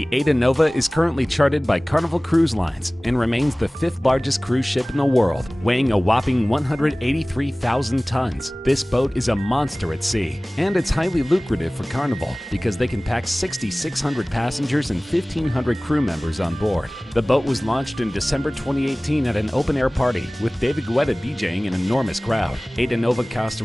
The Aida Nova is currently charted by Carnival Cruise Lines and remains the fifth largest cruise ship in the world, weighing a whopping 183,000 tons. This boat is a monster at sea, and it's highly lucrative for Carnival because they can pack 6,600 passengers and 1,500 crew members on board. The boat was launched in December 2018 at an open air party with David Guetta DJing an enormous crowd. Aida Nova cost a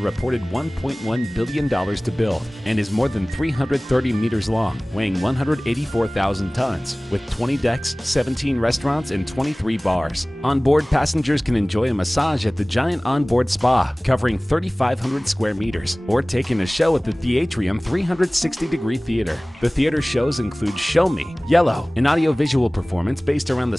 reported $1.1 billion to build and is more than 330 meters long, weighing 184,000 tons, with 20 decks, 17 restaurants, and 23 bars. Onboard passengers can enjoy a massage at the giant onboard spa, covering 3,500 square meters, or take in a show at the Theatrium 360 degree theater. The theater shows include Show Me, Yello, an audiovisual performance based around the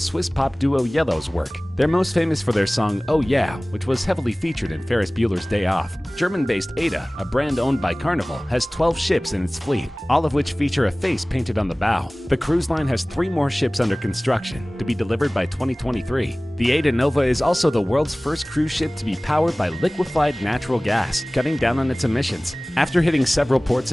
Swiss pop duo Yello's work. They're most famous for their song Oh Yeah, which was heavily featured in Ferris Bueller's Day Off. German based Aida, a brand owned by Carnival, has 12 ships in its fleet, all of which feature a face painted on the bow. The cruise line has three more ships under construction to be delivered by 2023. The Aida Nova is also the world's first cruise ship to be powered by liquefied natural gas, cutting down on its emissions. After hitting several ports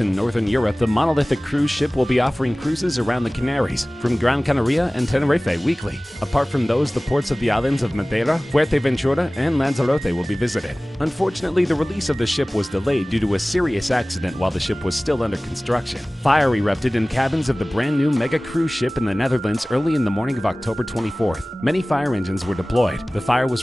in northern Europe, the monolithic cruise ship will be offering cruises around the Canaries, from Gran Canaria and Tenerife weekly. Apart from those, the ports of the islands of Madeira, Fuerteventura, and Lanzarote will be visited. Unfortunately, the release of the ship was delayed due to a serious accident while the ship was still under construction. Fire erupted in cabins of the brand new mega cruise ship in the Netherlands early in the morning of October 24th. Many fire engines were deployed. The fire was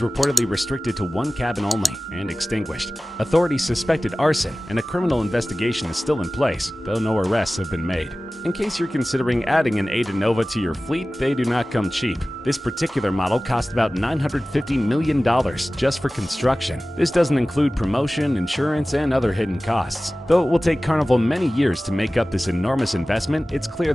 reportedly restricted to one cabin only and extinguished. Authorities suspected arson, and a criminal investigation is still in place, though no arrests have been made. In case you're considering adding an Aida Nova to your fleet, they do not come cheap. This particular model cost about $950 million just for construction. This doesn't include promotion, insurance, and other hidden costs. Though it will take Carnival many years to make up this enormous investment, it's clear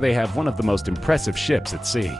they have one of the most impressive ships at sea.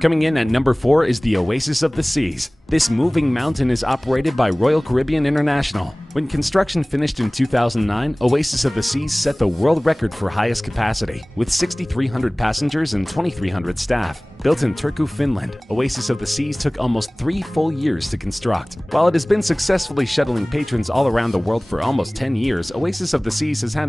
Coming in at number 4 is the Oasis of the Seas. This moving mountain is operated by Royal Caribbean International. When construction finished in 2009, Oasis of the Seas set the world record for highest capacity, with 6,300 passengers and 2,300 staff. Built in Turku, Finland, Oasis of the Seas took almost three full years to construct. While it has been successfully shuttling patrons all around the world for almost 10 years, Oasis of the Seas has had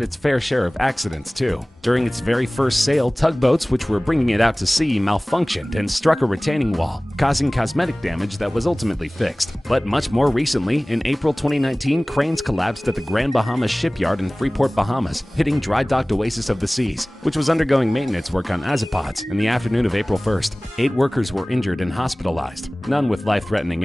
its fair share of accidents too. During its very first sail, tugboats which were bringing it out to sea malfunctioned and struck a retaining wall, causing cosmetic damage that was ultimately fixed. But much more recently, in April 2019, cranes collapsed at the Grand Bahama shipyard in Freeport, Bahamas, hitting dry docked Oasis of the Seas, which was undergoing maintenance work on azipods in the afternoon of April 1st. Eight workers were injured and hospitalized, none with life threatening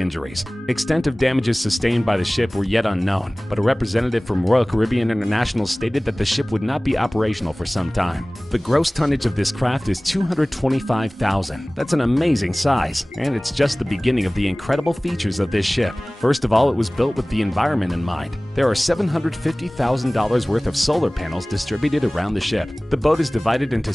injuries. Extent of damages sustained by the ship were yet unknown, but a representative from Royal Caribbean International stated that the ship would not be operational for some time. The gross tonnage of this craft is 225,000. That's an amazing size, and it's just the beginning of the incredible features of this ship. First of all, it was built with the environment in mind. There are $750,000 worth of solar panels distributed around the ship. The boat is divided into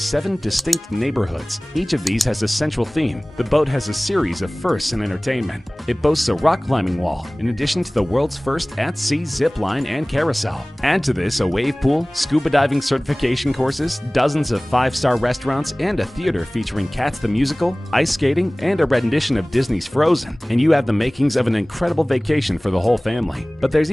seven distinct neighborhoods. Each of these has a central theme. The boat has a series of firsts in entertainment. It boasts a rock climbing wall, in addition to the world's first at sea zip line and carousel. Add to this a wave pool, scuba diving certification courses, dozens of five star restaurants, and a theater featuring Cats the Musical, ice skating, and a rendition of Disney's Frozen. And you have the makings of an incredible vacation for the whole family. But there's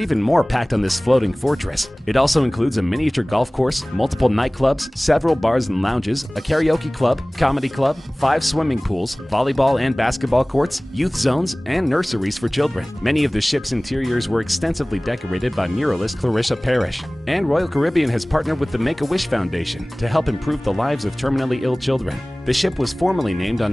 even more packed on this floating fortress. It also includes a miniature golf course, multiple nightclubs, several bars and lounges, a karaoke club, comedy club, five swimming pools, volleyball and basketball courts, youth zones, and nurseries for children. Many of the ship's interiors were extensively decorated by muralist Clarissa Parrish. And Royal Caribbean has partnered with the Make a Wish Foundation to help improve the lives of terminally ill children. The ship was formally named on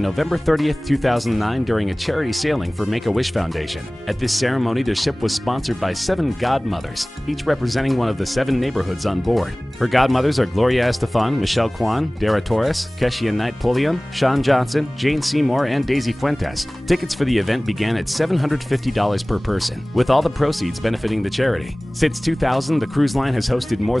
November 30th, 2009 during a charity sailing for Make a Wish Foundation. At this ceremony, the ship was sponsored by seven godmothers, each representing one of the seven neighborhoods on board. Her godmothers are Gloria Estefan, Michelle Kwan, Dara Torres, Keshia Knight Pulliam, Shawn Johnson, Jane Seymour, and Daisy Fuentes. Tickets for the event began at $750 per person, with all the proceeds benefiting the charity. Since 2000, the cruise line has hosted more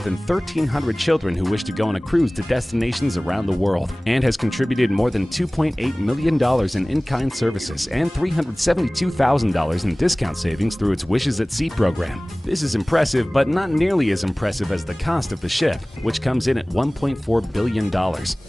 than 1,300 children who wish to go on a cruise to destinations around the world and has contributed more than $2.8 million in in kind services and $372,000 in discount savings through its Wishes at Sea program. This is impressive, but not nearly as impressive as the cost of the ship. ship, which comes in at $1.4 billion.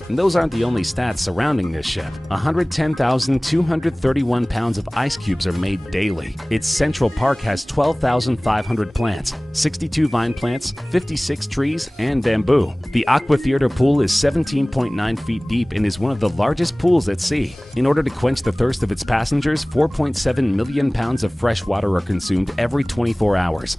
And those aren't the only stats surrounding this ship. 110,231 pounds of ice cubes are made daily. Its Central Park has 12,500 plants, 62 vine plants, 56 trees, and bamboo. The Aqua Theater pool is 17.9 feet deep and is one of the largest pools at sea. In order to quench the thirst of its passengers, 4.7 million pounds of fresh water are consumed every 24 hours.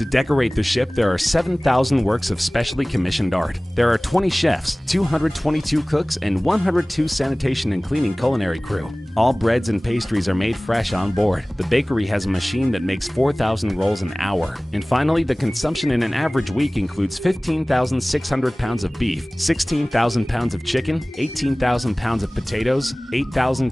To decorate the ship, there are 7,000 works of specially commissioned art. There are 20 chefs, 222 cooks, and 102 sanitation and cleaning culinary crew. All breads and pastries are made fresh on board. The bakery has a machine that makes 4,000 rolls an hour. And finally, the consumption in an average week includes 15,600 pounds of beef, 16,000 pounds of chicken, 18,000 pounds of potatoes, 8,000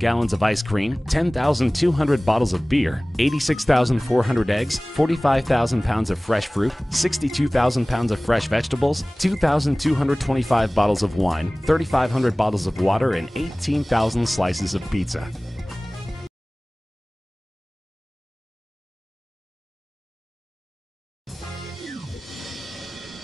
gallons of ice cream, 10,200 bottles of beer, 86,400 eggs, 45,000 pounds of fresh fruit, 62,000 pounds of fresh vegetables, 2,225 bottles of wine, 3,500 bottles of water, and 18,000 slices of pizza.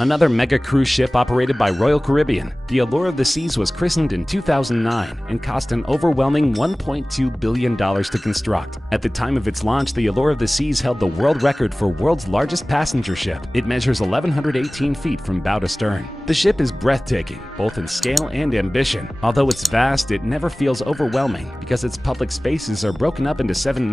Another mega cruise ship operated by Royal Caribbean, the Allure of the Seas was christened in 2009 and cost an overwhelming $1.2 billion to construct. At the time of its launch, the Allure of the Seas held the world record for world's largest passenger ship. It measures 1,118 feet from bow to stern. The ship is breathtaking, both in scale and ambition. Although it's vast, it never feels overwhelming because its public spaces are broken up into seven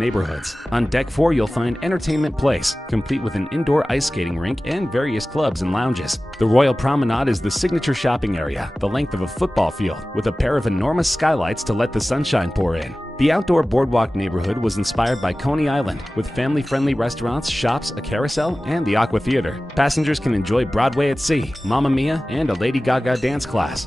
neighborhoods. On Deck 4, you'll find Entertainment Place, complete with an indoor ice skating rink and various clubs and lounges lounges. The Royal Promenade is the signature shopping area, the length of a football field, with a pair of enormous skylights to let the sunshine pour in. The outdoor boardwalk neighborhood was inspired by Coney Island, with family friendly restaurants, shops, a carousel, and the Aqua Theater. Passengers can enjoy Broadway at Sea, Mamma Mia, and a Lady Gaga dance class,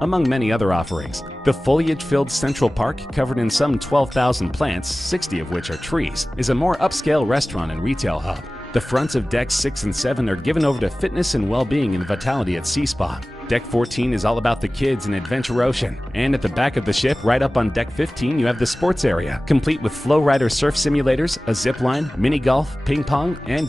among many other offerings. The foliage filled Central Park, covered in some 12,000 plants, 60 of which are trees, is a more upscale restaurant and retail hub. The fronts of decks 6 and 7 are given over to fitness and well-being and vitality at Sea Spa. Deck 14 is all about the kids and Adventure Ocean. And at the back of the ship, right up on Deck 15, you have the sports area, complete with Flow Rider surf simulators, a zip line, mini golf, ping pong, and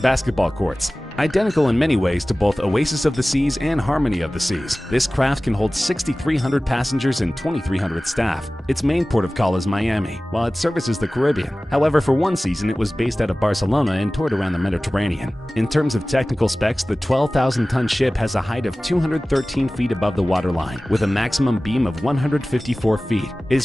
basketball courts. Identical in many ways to both Oasis of the Seas and Harmony of the Seas, this craft can hold 6,300 passengers and 2,300 staff. Its main port of call is Miami, while it services the Caribbean. However, for one season it was based out of Barcelona and toured around the Mediterranean. In terms of technical specs, the 12,000-ton ship has a height of 213 feet above the waterline, with a maximum beam of 154 feet. It is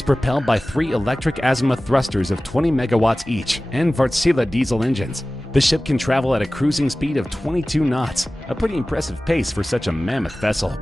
propelled by three electric azimuth thrusters of 20 megawatts each and Wärtsilä diesel engines. The ship can travel at a cruising speed of 22 knots, a pretty impressive pace for such a mammoth vessel.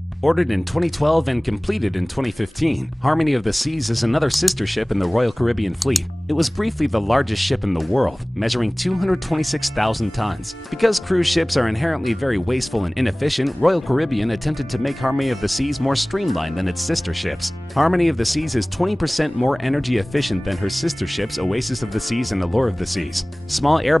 Ordered in 2012 and completed in 2015, Harmony of the Seas is another sister ship in the Royal Caribbean fleet. It was briefly the largest ship in the world, measuring 226,000 tons. Because cruise ships are inherently very wasteful and inefficient, Royal Caribbean attempted to make Harmony of the Seas more streamlined than its sister ships. Harmony of the Seas is 20% more energy efficient than her sister ships Oasis of the Seas and Allure of the Seas. Small air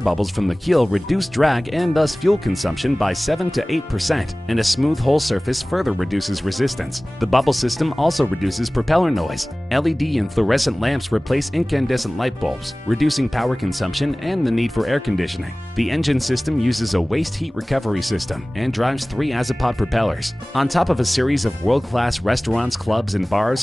bubbles from the keel reduce drag and thus fuel consumption by 7 to 8%, and a smooth hull surface further reduces resistance. The bubble system also reduces propeller noise. LED and fluorescent lamps replace incandescent light bulbs, reducing power consumption and the need for air conditioning. The engine system uses a waste heat recovery system and drives three Azipod propellers. On top of a series of world-class restaurants, clubs, and bars,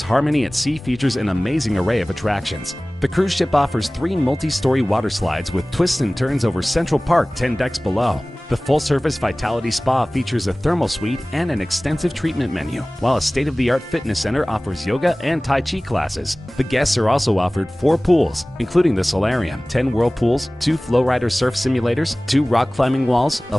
Harmony at Sea features an amazing array of attractions. The cruise ship offers three multi-story water slides with twists and turns over Central Park 10 decks below. The full-service Vitality Spa features a thermal suite and an extensive treatment menu, while a state-of-the-art fitness center offers yoga and Tai Chi classes. The guests are also offered four pools, including the Solarium, 10 whirlpools, two Flowrider surf simulators, two rock climbing walls, a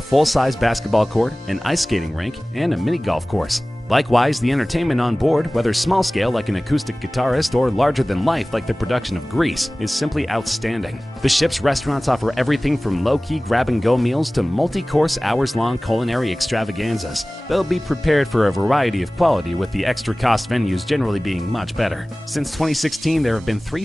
full-size basketball court, an ice skating rink, and a mini golf course. Likewise, the entertainment on board, whether small scale like an acoustic guitarist or larger than life like the production of Grease, is simply outstanding. The ship's restaurants offer everything from low key grab and go meals to multi course hours long culinary extravaganzas. They'll be prepared for a variety of quality, with the extra cost venues generally being much better. Since 2016, there have been three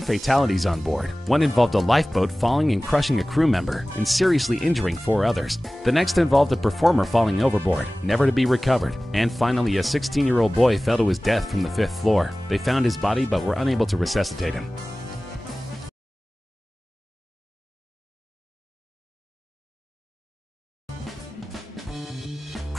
fatalities on board. One involved a lifeboat falling and crushing a crew member and seriously injuring four others. The next involved a performer falling overboard, never to be recovered. And finally, a 16 year old boy fell to his death from the fifth floor. They found his body but were unable to resuscitate him.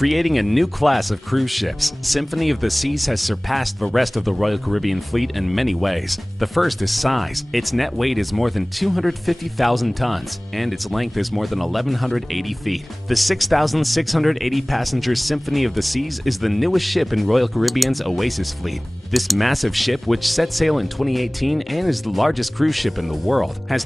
Creating a new class of cruise ships, Symphony of the Seas has surpassed the rest of the Royal Caribbean fleet in many ways. The first is size. Its net weight is more than 250,000 tons, and its length is more than 1,180 feet. The 6,680 passenger Symphony of the Seas is the newest ship in Royal Caribbean's Oasis fleet. This massive ship, which set sail in 2018 and is the largest cruise ship in the world, has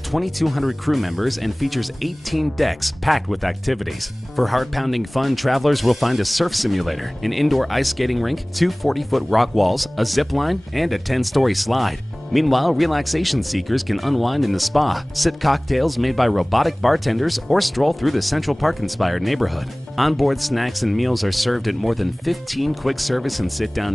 2,200 crew members and features 18 decks packed with activities. For heart-pounding fun, travelers will find a surf simulator, an indoor ice skating rink, two 40-foot rock walls, a zip line, and a 10-story slide. Meanwhile, relaxation seekers can unwind in the spa, sip cocktails made by robotic bartenders, or stroll through the Central Park inspired neighborhood. Onboard snacks and meals are served at more than 15 quick service and sit down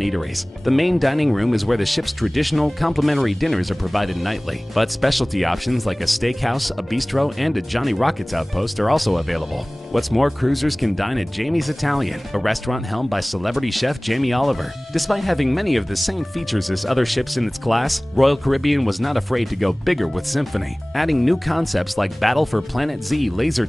eateries. The main dining room is where the ship's traditional complimentary dinners are provided nightly, but specialty options like a steakhouse, a bistro, and a Johnny Rockets outpost are also available. What's more, cruisers can dine at Jamie's Italian, a restaurant helmed by celebrity chef Jamie Oliver. Despite having many of the same features as other ships in its class, Royal Caribbean was not afraid to go bigger with Symphony, adding new concepts like Battle for Planet Z laser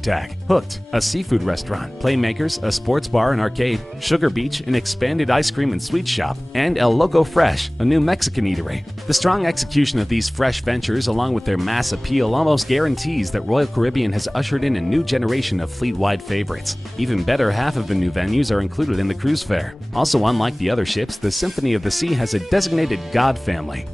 tag, Hooked, a seafood restaurant, Playmakers, a sports bar and arcade, Sugar Beach, an expanded ice cream and sweet shop, and El Loco Fresh, a new Mexican eatery. The strong execution of these fresh ventures, along with their mass appeal, almost guarantees that Royal Caribbean has ushered in a new generation of fleet-wide favorites. Even better, half of the new venues are included in the cruise fare. Also, unlike the other ships, the Symphony of the Sea has a designated God family.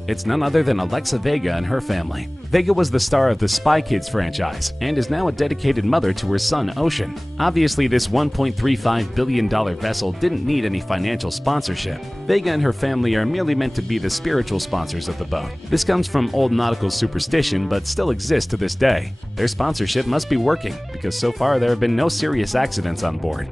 It's none other than Alexa Vega and her family. Vega was the star of the Spy Kids franchise and is now a dedicated mother to her son Ocean. Obviously, this $1.35 billion vessel didn't need any financial sponsorship. Vega and her family are merely meant to be the spiritual sponsors of the boat. This comes from old nautical superstition but still exists to this day. Their sponsorship must be working because so far there have been no serious accidents on board.